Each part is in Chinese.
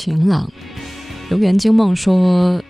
晴朗，游园惊梦说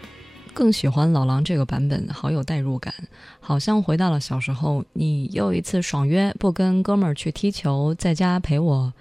更喜欢老狼这个版本，好有代入感，好像回到了小时候。你又一次爽约，不跟哥们儿去踢球，在家陪我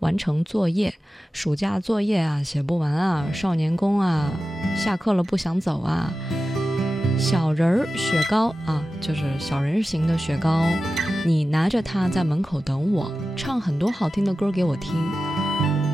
完成作业，暑假作业啊写不完啊，少年宫啊，下课了不想走啊，小人儿雪糕啊，就是小人形的雪糕，你拿着它在门口等我，唱很多好听的歌给我听，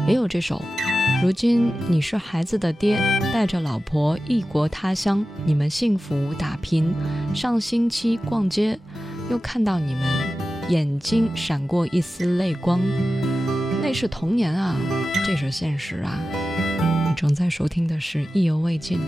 也有这首。如今你是孩子的爹，带着老婆异国他乡，你们幸福打拼。上星期逛街，又看到你们，眼睛闪过一丝泪光。那是童年啊，这是现实啊。你正在收听的是《意犹未尽》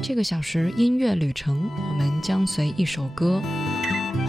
这个小时音乐旅程，我们将随一首歌，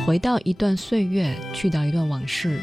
回到一段岁月，去到一段往事，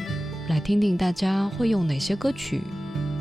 来听听大家会用哪些歌曲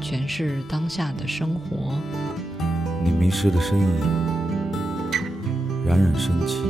诠释当下的生活。你迷失的身影冉冉升起，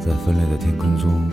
在分裂的天空中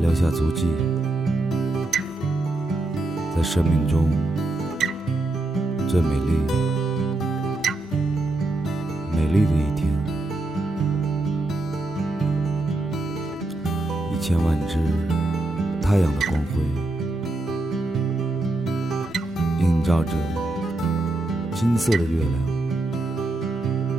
留下足迹，在生命中最美丽、美丽的一天。一千万只太阳的光辉映照着。金色的月亮，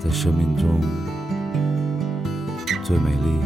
在生命中最美丽、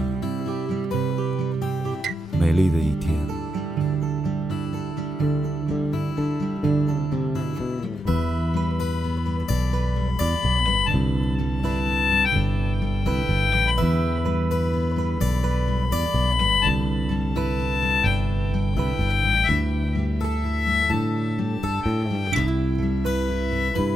美丽的一天。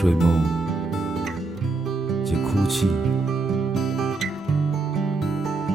睡梦及哭泣，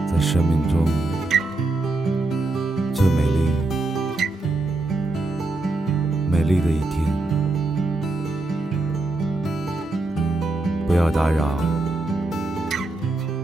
在生命中最美丽、美丽的一天。不要打扰，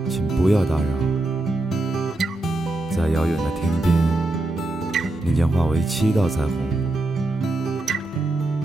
请不要打扰，在遥远的天边。你将化为七道彩虹，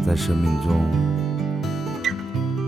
在生命中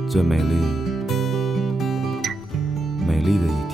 最美丽、美丽的一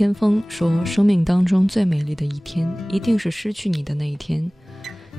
天。风说：“生命当中最美丽的一天，一定是失去你的那一天，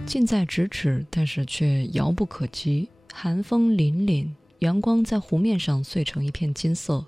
近在咫尺，但是却遥不可及。寒风凛凛，阳光在湖面上碎成一片金色。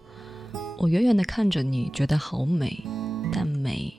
我远远地看着你，觉得好美，但美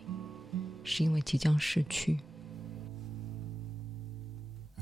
是因为即将逝去。”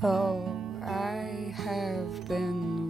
Oh, I have been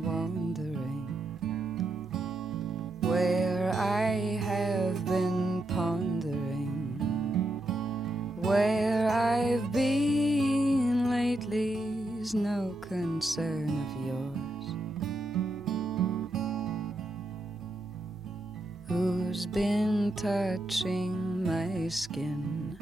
been touching my skin?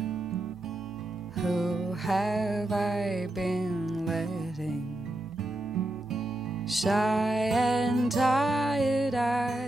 Who have I been letting? Shy and tired I.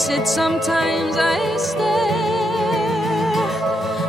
sit, sometimes I stare.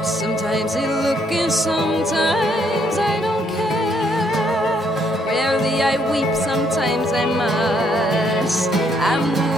Sometimes I look and sometimes I don't care. Rarely I weep, sometimes I must. I'm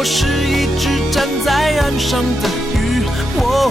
我是一只站在岸上的鱼，哦，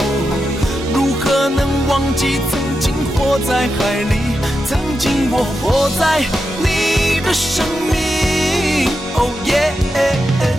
如何能忘记曾经活在海里？曾经我活在你的生命，哦耶，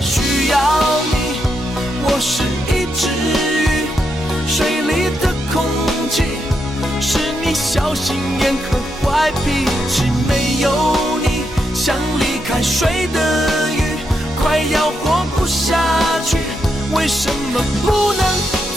需要你。我是一只鱼，水里的空气是你小心眼和坏脾气，没有你像离开水的。下去，为什么不能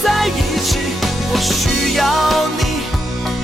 在一起？我需要你，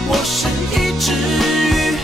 我是一只鱼，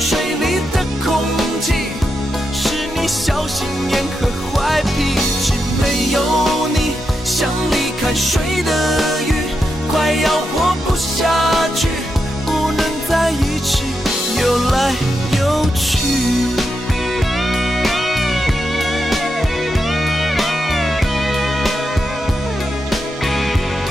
水里的空气是你小心眼和坏脾气，没有你像离开水的鱼，快要活不下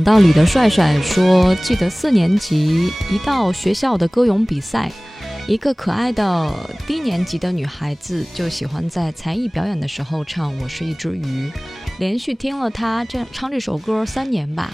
讲道理的帅帅说，记得四年级一到学校的歌咏比赛，一个可爱的低年级的女孩子就喜欢在才艺表演的时候唱《我是一只鱼》，连续听了她这唱这首歌三年吧。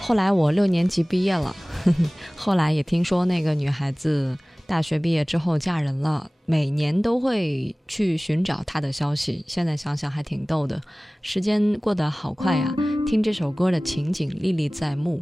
后来我六年级毕业了，呵呵后来也听说那个女孩子大学毕业之后嫁人了，每年都会去寻找他的消息。现在想想还挺逗的，时间过得好快呀、听这首歌的情景历历在目，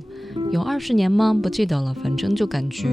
有二十年吗？不记得了，反正就感觉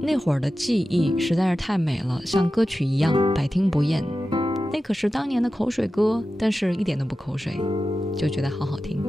那会儿的记忆实在是太美了，像歌曲一样百听不厌。那可是当年的口水歌，但是一点都不口水，就觉得好好听。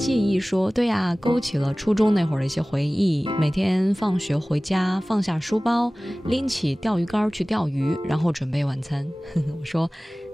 记忆说：“对呀、勾起了初中那会儿的一些回忆。每天放学回家，放下书包，拎起钓鱼竿去钓鱼，然后准备晚餐。我说，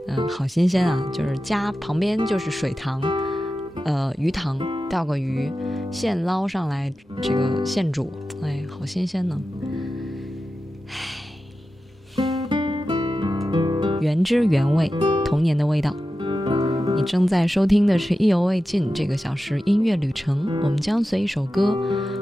嗯、好新鲜啊！就是家旁边就是水塘，呃，鱼塘，钓个鱼，现捞上来，这个现煮，哎，好新鲜呢。唉，原汁原味，童年的味道。正在收听的是《意犹未尽》这个小时音乐旅程，我们将随一首歌，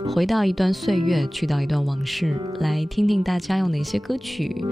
回到一段岁月，去到一段往事，来听听大家用哪些歌曲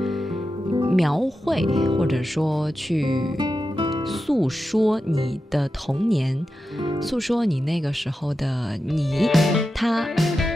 描绘，或者说去诉说你的童年，诉说你那个时候的你、他、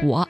我。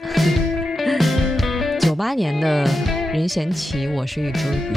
九八年的任贤齐，《我是一只鱼》。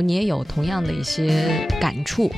你也有同样的一些感触，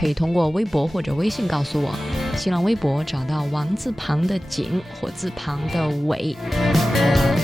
可以通过微博或者微信告诉我。新浪微博找到王字旁的景，火字旁的伟，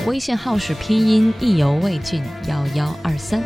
微信号是拼音意犹未尽幺幺二三。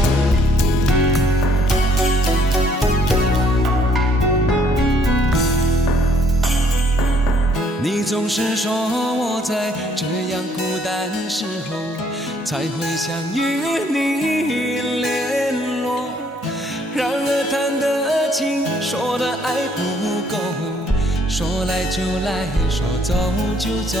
走就走，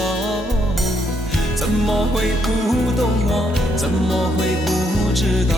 怎么会不懂我？怎么会不知道？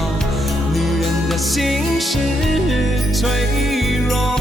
女人的心是脆弱。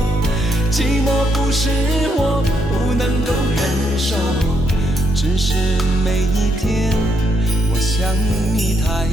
寂寞不是我不能够忍受，只是每一天我想你太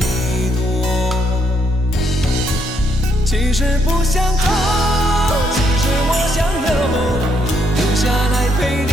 多。其实不想走，其实我想留，留下来陪你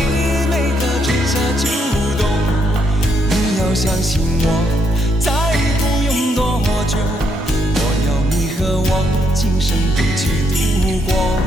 要相信我，再不用多久，我要你和我今生一起度过。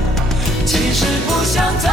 其实不想走，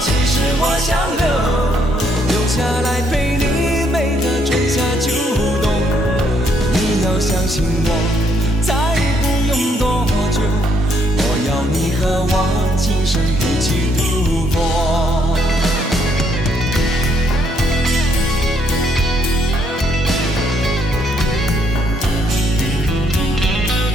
其实我想，留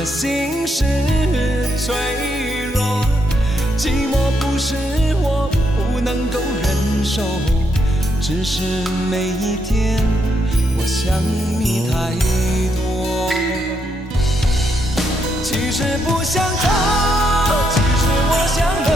的心是脆弱，寂寞不是我不能够忍受，只是每一天我想你太多。其实不想走，其实我想留，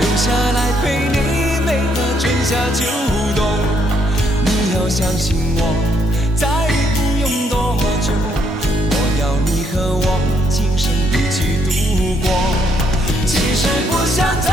留下来陪你每个春夏秋冬。你要相信我，再不用多，和我今生一起度过。其实不想走，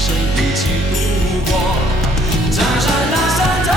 我今生一起度过。山山那山走，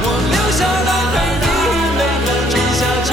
我留下来陪你每个春夏秋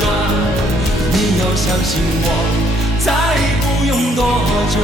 冬。你要相信我，再不用多久，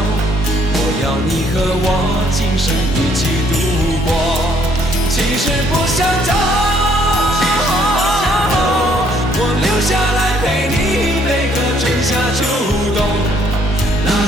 我要你和我今生一起度过。其实不想走，我留下来陪你每个春夏秋冬。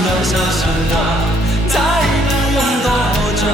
你要相信我，再不用多久，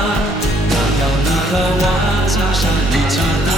我要你和我今生一起度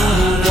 过。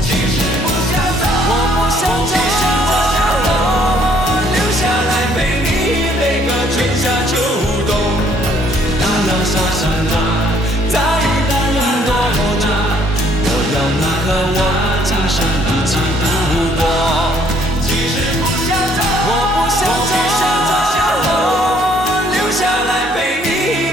其实不想走，我想走，留下来陪你每个春夏秋冬。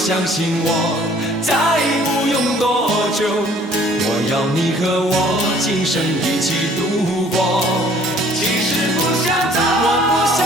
相信我，再不用多久，我要你和我今生一起度过。其实不想走，我不想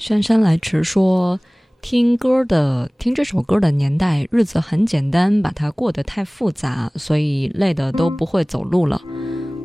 姗姗来迟说，听歌的听这首歌的年代，日子很简单，把它过得太复杂，所以累得都不会走路了。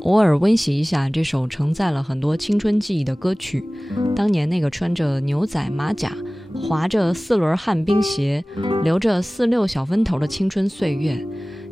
偶尔温习一下这首承载了很多青春记忆的歌曲，当年那个穿着牛仔马甲、滑着四轮旱冰鞋、留着四六小分头的青春岁月，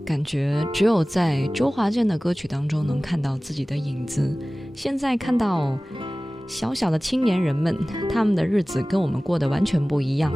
感觉只有在周华健的歌曲当中能看到自己的影子。现在看到小小的青年人们，他们的日子跟我们过得完全不一样。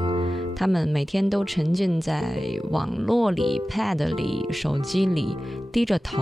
他们每天都沉浸在网络里、Pad 里、手机里，低着头；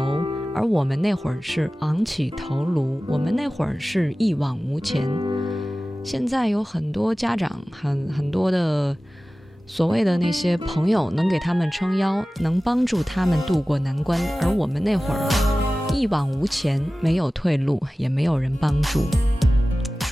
而我们那会儿是昂起头颅，我们那会儿是一往无前。现在有很多家长，很很多的所谓的那些朋友，能给他们撑腰，能帮助他们渡过难关，而我们那会儿一往无前，没有退路，也没有人帮助。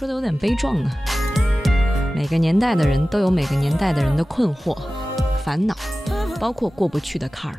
说的有点悲壮啊。每个年代的人都有每个年代的人的困惑、烦恼，包括过不去的坎儿。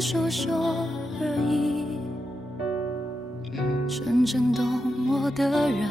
说说而已。真正懂我的人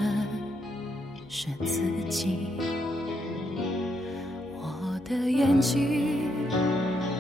是自己。我的眼睛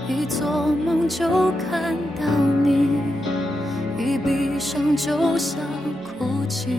一做梦就看到你一闭上就想哭泣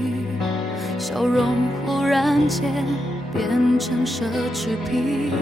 笑容忽然间变成奢侈品。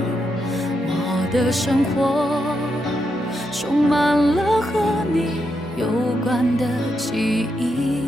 我的生活充满了和你有关的记忆。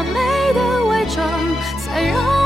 完美的伪装才让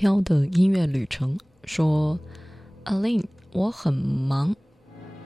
飘的音乐旅程。说 alin 我很忙。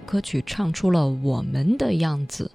歌曲唱出了我们的样子。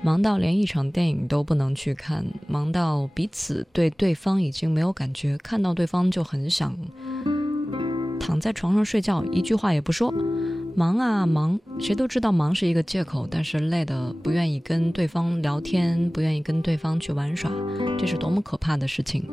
忙到连一场电影都不能去看。忙到彼此对对方已经没有感觉看到对方就很想躺在床上睡觉一句话也不说。忙啊忙，谁都知道忙是一个借口，但是累的不愿意跟对方聊天，不愿意跟对方去玩耍，这是多么可怕的事情。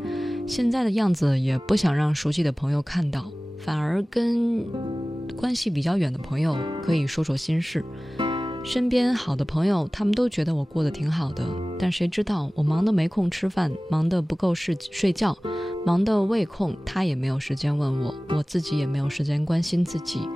现在的样子也不想让熟悉的朋友看到，反而跟关系比较远的朋友可以说说心事。身边好的朋友，他们都觉得我过得挺好的，但谁知道我忙得没空吃饭，忙得不够睡睡觉，忙得胃空，他也没有时间问我，我自己也没有时间关心自己。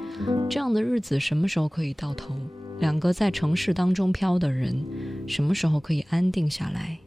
这样的日子什么时候可以到头？两个在城市当中飘的人，什么时候可以安定下来？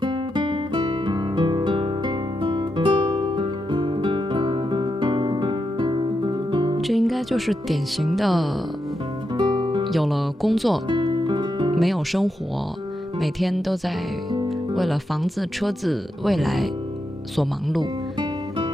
这应该就是典型的，有了工作，没有生活，每天都在为了房子、车子、未来所忙碌。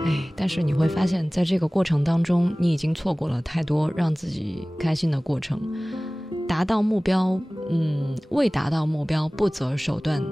哎，但是你会发现在这个过程当中，你已经错过了太多让自己开心的过程。达到目标，嗯，未达到目标不择手段，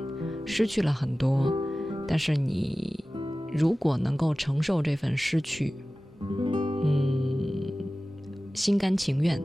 失去了很多。但是你如果能够承受这份失去，嗯，心甘情愿，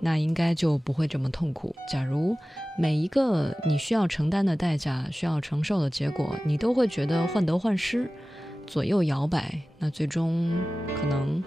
那应该就不会这么痛苦。假如每一个你需要承担的代价、需要承受的结果，你都会觉得患得患失。左右摇摆，那最终可能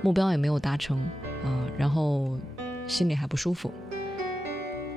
目标也没有达成，嗯、然后心里还不舒服，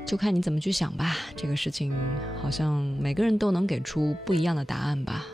就看你怎么去想吧。这个事情好像每个人都能给出不一样的答案吧。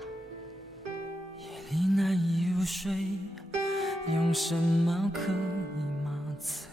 夜里难以入睡，用什么可以麻醉？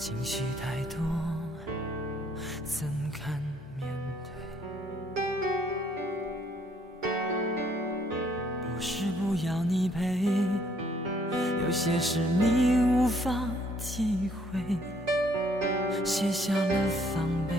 惊喜太多，怎堪面对？不是不要你陪，有些事你无法体会，卸下了防备。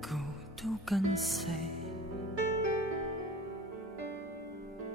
孤独跟随。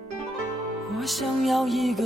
我想要一个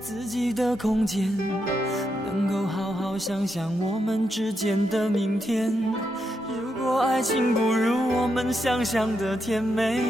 自己的空间，能够好好想想我们之间的明天。如果爱情不如我们想象的甜美，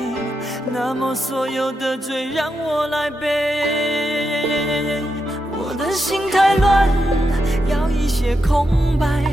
那么所有的罪让我来背。我的心太乱，要一些空白。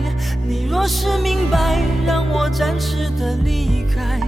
你若是明白，让我暂时的离开。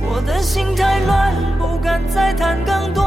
我的心太乱，不敢再谈更多。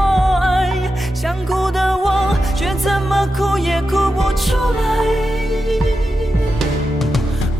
想哭的我，却怎么哭也哭不出来。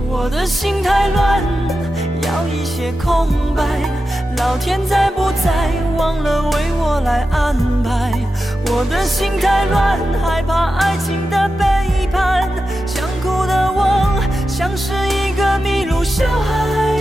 我的心太乱，要一些空白。老天在不在，忘了为我来安排。我的心太乱，害怕爱情的背叛。想哭的我，像是一个迷路小孩，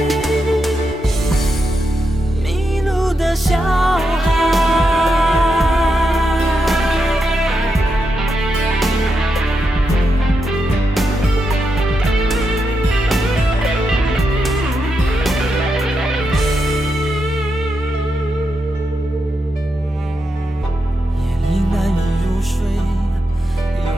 迷路的小孩。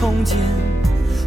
空间，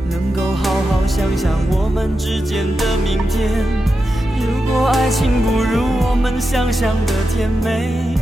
能够好好想想我们之间的明天。如果爱情不如我们想象的甜美，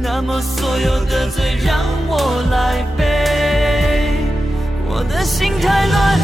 那么所有的罪让我来背。我的心太乱，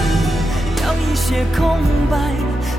要一些空白。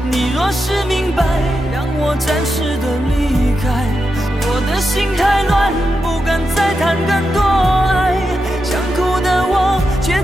你若是明白，让我暂时的离开。我的心太乱，不敢再谈更多爱。想哭的我，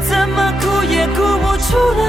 怎么哭也哭不出来。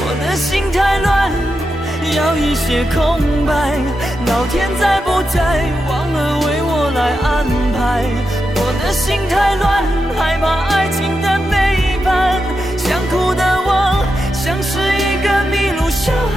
我的心太乱，要一些空白。老天在不在，忘了为我来安排。我的心太乱，害怕爱情的背叛。想哭的我，像是一个迷路小孩，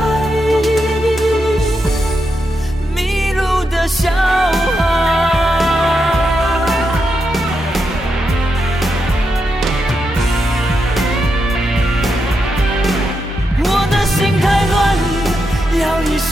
迷路的小孩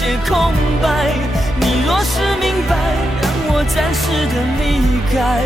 些空白，你若是明白，让我暂时的离开。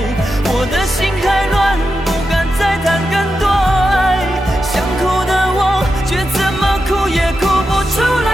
我的心太乱，不敢再谈更多爱。想哭的我，却怎么哭也哭不出来。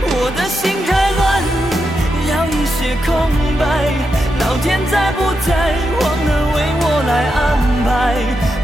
我的心太乱，要一些空白。老天在不在，忘了为我来安排。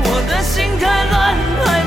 我的心太乱。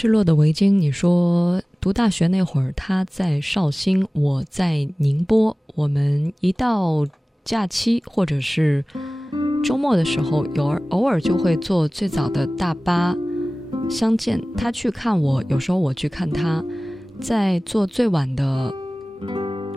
失落的围巾，你说读大学那会儿，他在绍兴，我在宁波。我们一到假期或者是周末的时候，有偶尔就会坐最早的大巴相见。他去看我，有时候我去看他，在坐最晚的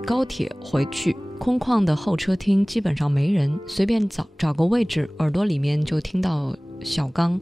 高铁回去，空旷的候车厅基本上没人，随便找找个位置，耳朵里面就听到小刚。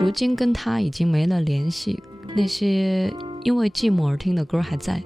如今跟他已经没了联系，那些因为寂寞而听的歌还在。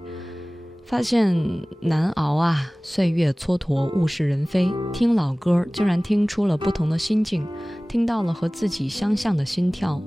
发现难熬啊，岁月蹉跎，物是人非。听老歌，竟然听出了不同的心境，听到了和自己相像的心跳、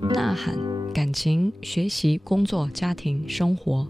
呐喊、感情、学习、工作、家庭、生活。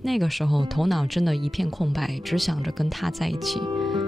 那个时候头脑真的一片空白，只想着跟他在一起。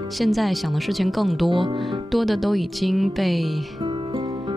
现在想的事情更多，多的都已经被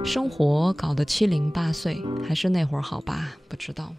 生活搞得七零八碎，还是那会儿好吧？不知道。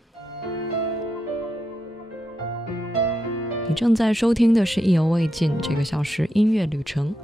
你正在收听的是《意犹未尽》这个小时音乐旅程。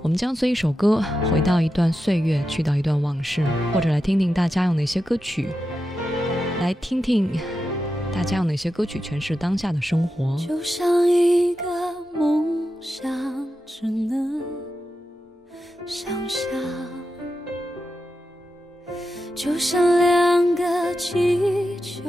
我们将随一首歌回到一段岁月，去到一段往事，或者来听听大家用哪些歌曲，来听听大家用哪些歌曲诠释当下的生活。就像一个梦想，只能想象；就像两个气球，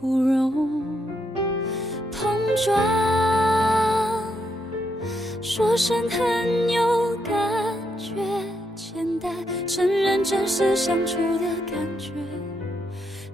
不容碰撞。说声很有感觉，简单承认真实相处的感觉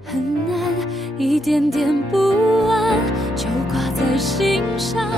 很难，一点点不安就挂在心上。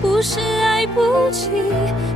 不是爱不起，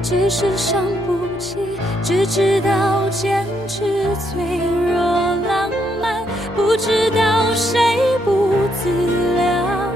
只是伤不起，只知道坚持脆弱浪漫，不知道谁不自量。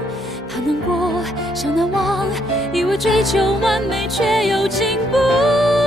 怕难过，想难忘，以为追求完美，却又经不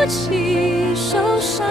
起受伤。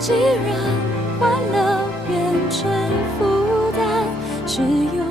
既然欢乐变成负担，只有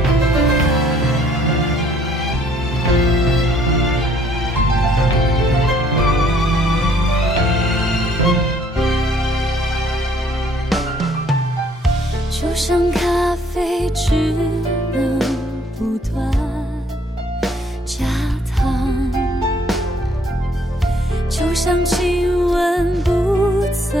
像亲吻不曾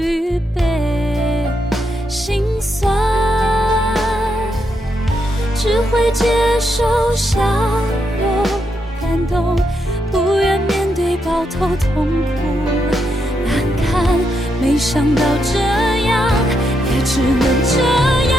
预备心酸，只会接受笑容感动，不愿面对抱头痛哭难堪。没想到这样。也只能这样，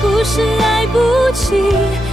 不是爱不起，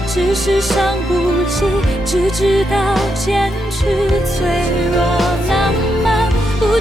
只是伤不起，只知道坚持脆弱浪漫，不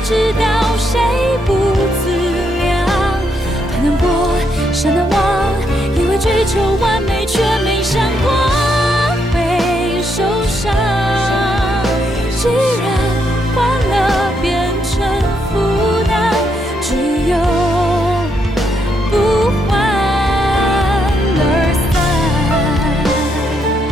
知道谁不自量。太难过，想难忘，以为追求完美，却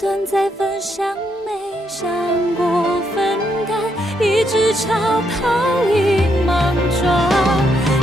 断在分享，没想过分担，一直超跑影莽撞，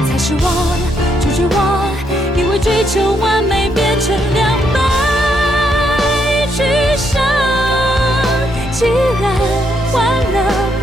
才是我拒绝我，以为追求完美变成两败俱伤，既然欢乐。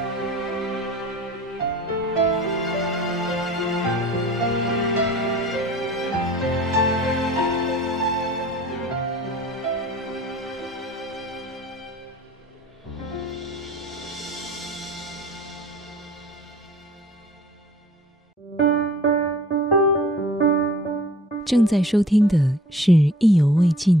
正在收听的是《意犹未尽》。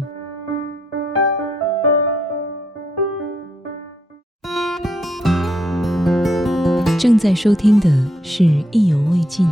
正在收听的是《意犹未尽》。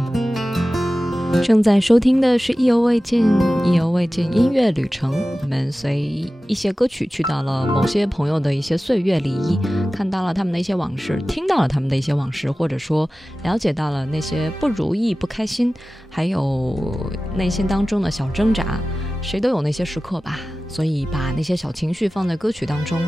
正在收听的是《意犹未尽》，《意犹未尽》音乐旅程。我们随一些歌曲去到了某些朋友的一些岁月里，看到了他们的一些往事，听到了他们的一些往事，或者说了解到了那些不如意、不开心，还有内心当中的小挣扎。谁都有那些时刻吧，所以把那些小情绪放在歌曲当中，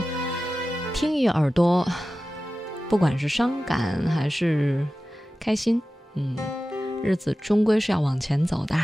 听一耳朵，不管是伤感还是开心，嗯。日子终归是要往前走的。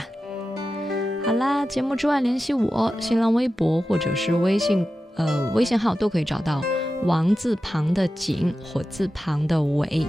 好啦，节目之外联系我，新浪微博或者是微信，呃，微信号都可以找到王字旁的景，火字旁的伟。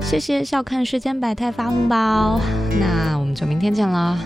谢谢笑看世间百态发红包，那我们就明天见了，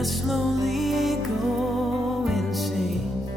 I slowly go insane.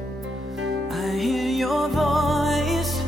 I hear your voice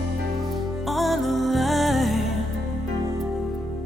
on the line,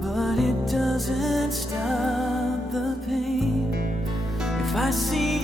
but it doesn't stop the pain. If I see